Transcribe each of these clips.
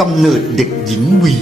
กำเนิดเด็กหญิงวี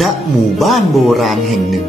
ณ หมู่บ้านโบราณแห่งหนึ่ง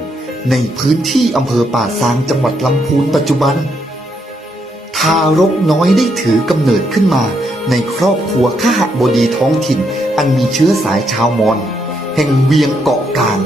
ในพื้นที่อำเภอป่าซางจังหวัดลำพูนปัจจุบัน ทารกน้อยได้ถือกำเนิดขึ้นมาในครอบครัวข้าหบดีท้องถิ่น อันมีเชื้อสายชาวมอญแห่งเวียงเกาะกลาง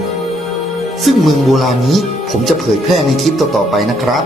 ซึ่งเมืองโบราณนี้ผมจะเผยแพร่ในคลิปต่อๆไปนะครับ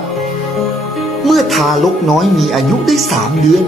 เมื่อทารกน้อยมีอายุได้สามเดือน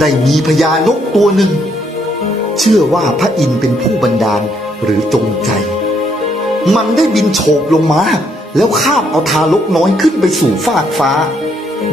ได้มีพญานกตัวหนึ่ง เชื่อว่าพระอินทร์เป็นผู้บันดาลหรือจงใจ มันได้บินโฉบลงมา แล้วคาบเอาทารกน้อยขึ้นไปสู่ฟากฟ้า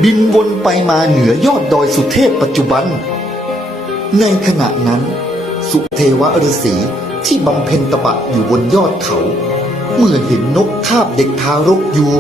บินวนไปมาเหนือยอดดอยสุเทพปัจจุบัน ในขณะนั้น สุเทวฤาษีที่บำเพ็ญตบะอยู่บนยอดเขา เมื่อเห็นนกคาบเด็กทารกอยู่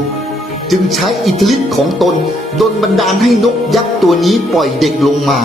จึงใช้อิทธิฤทธิ์ของตนดลบันดาลให้นกยักษ์ตัวนี้ปล่อยเด็กลงมา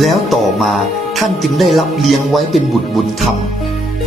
แล้วต่อมา ท่านจึงได้รับเลี้ยงไว้เป็นบุตรบุญธรรม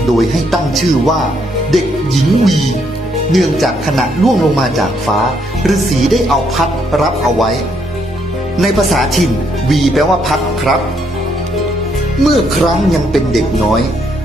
โดยให้ตั้งชื่อว่า เด็กหญิงวี เนื่องจากขณะล่วงลงมาจากฟ้าฤาษีได้เอาพัดรับเอาไว้ ในภาษาถิ่นวีแปลว่าพัดครับ เมื่อครั้งยังเป็นเด็กน้อย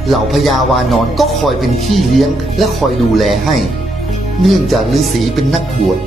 เหล่าพญาวานอนก็คอยเป็นพี่เลี้ยงและคอยดูแลให้ เนื่องจากฤาษีเป็นนักบวช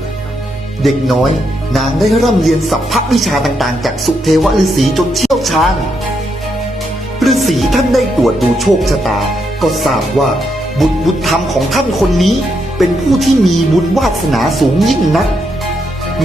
เด็กน้อย นางได้ร่ำเรียนสัพพะวิชาต่างๆ จากสุเทวฤาษีจนเชี่ยวชาญ ฤาษีท่านได้ตรวจดูโชคชะตา ก็ทราบว่าบุตรบุญธรรมของท่านคนนี้เป็นผู้ที่มีบุญวาสนาสูงยิ่งนัก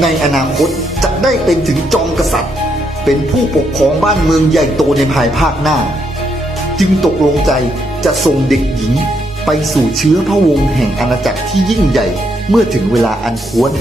ในอนาคตจะได้เป็นถึงจอมกษัตริย์ เป็นผู้ปกครองบ้านเมืองใหญ่โตในภายภาคหน้า จึงตกลงใจจะส่งเด็กหญิงไปสู่เชื้อพระวงศ์แห่งอาณาจักรที่ยิ่งใหญ่เมื่อถึงเวลาอันควร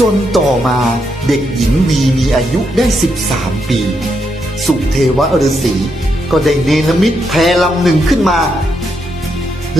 จนต่อมาเด็กหญิงวีมีอายุได้ 13 ปี เทวฤาษีก็ได้เนรมิตแพลำหนึ่งขึ้นมา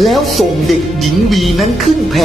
แล้วส่งเด็กหญิงวีนั้นขึ้นแพ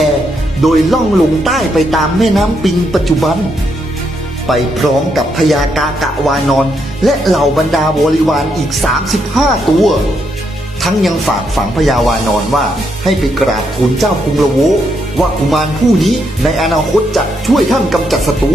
โดยล่องลงใต้ไปตามแม่น้ำปิงปัจจุบัน ไปพร้อมกับพญากากะวานอน และเหล่าบรรดาบริวารอีก 35 ตัว ทั้งยังฝากฝังพญาวานอนว่าให้ไปกราบทูลเจ้ากรุงละโวว่ากุมารผู้นี้ในอนาคตจะช่วยท่านกำจัดศัตรู